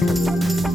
Música